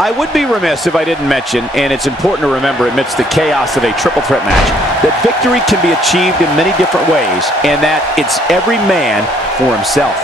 I would be remiss if I didn't mention, and it's important to remember amidst the chaos of a triple threat match, that victory can be achieved in many different ways, and that it's every man for himself.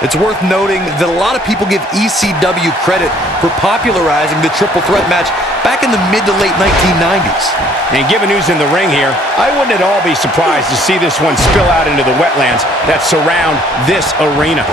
It's worth noting that a lot of people give ECW credit for popularizing the triple threat match back in the mid to late 1990s. And given who's in the ring here, I wouldn't at all be surprised to see this one spill out into the wetlands that surround this arena.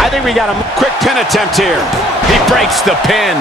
I think we got a quick pin attempt here. He breaks the pin.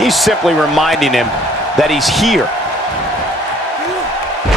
He's simply reminding him that he's here.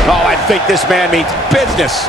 Oh, I think this man means business.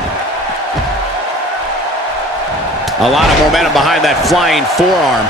A lot of momentum behind that flying forearm.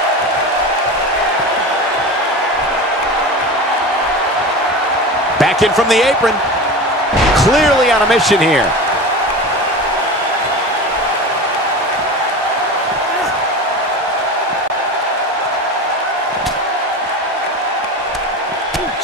Back in from the apron. Clearly on a mission here.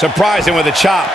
Surprising with a chop.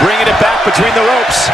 Bringing it back between the ropes.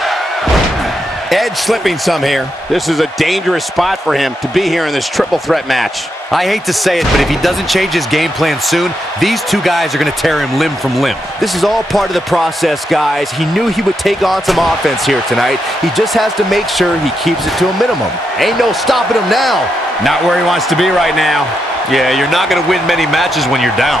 Edge slipping some here. This is a dangerous spot for him to be here in this triple threat match. I hate to say it, but if he doesn't change his game plan soon, these two guys are going to tear him limb from limb. This is all part of the process, guys. He knew he would take on some offense here tonight. He just has to make sure he keeps it to a minimum. Ain't no stopping him now. Not where he wants to be right now. Yeah, you're not going to win many matches when you're down.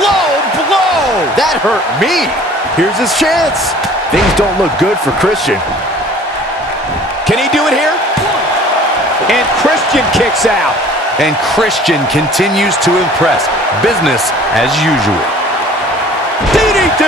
Low blow! That hurt me. Here's his chance. Things don't look good for Christian. Can he do it here? And Christian kicks out. And Christian continues to impress. Business as usual. DDT!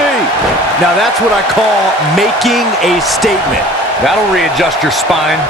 Now that's what I call making a statement. That'll readjust your spine.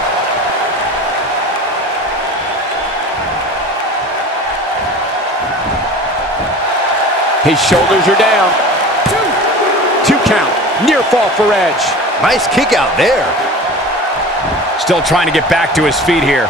His shoulders are down. Two count. Near fall for Edge. Nice kick out there. Still trying to get back to his feet here.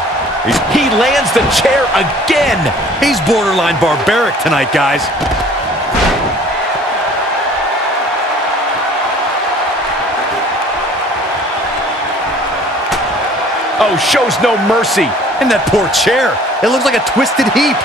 He lands the chair again. He's borderline barbaric tonight, guys. Oh, shows no mercy. And that poor chair. It looks like a twisted heap.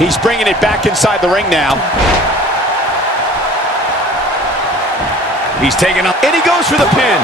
He's bringing it back inside the ring now. He's taking up. And he goes for the pin.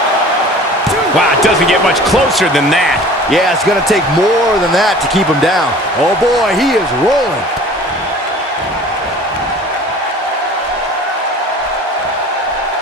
Wow, it doesn't get much closer than that. Yeah, it's going to take more than that to keep him down. Oh boy, he is rolling.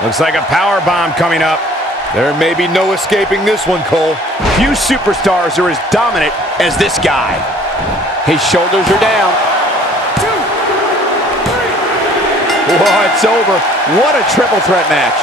Looks like a power bomb coming up. There may be no escaping this one, Cole. Few superstars are as dominant as this guy. His shoulders are down. Whoa, it's over. What a triple threat match.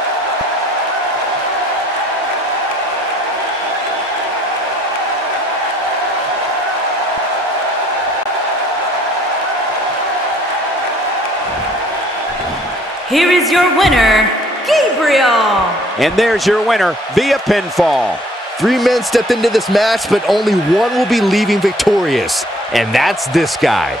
Here is your winner, Gangrel. And there's your winner via pinfall. Three men stepped into this match, but only one will be leaving victorious, and that's this guy.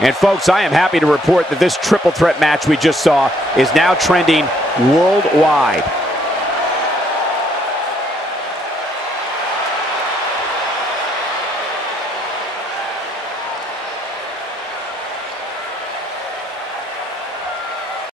And folks, I am happy to report that this triple threat match we just saw is now trending worldwide.